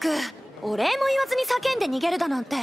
くお礼も言わずに叫んで逃げるだなんて。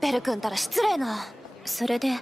ベル君たら失礼な。それで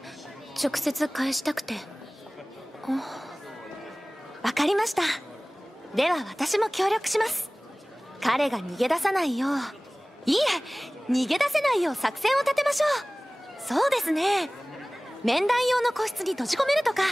直接返したくて。わかりました。では私も協力します。彼が逃げ出さないよう。いいえ逃げ出せないよう作戦を立てましょう。そうですね。面談用の個室に閉じ込めるとか。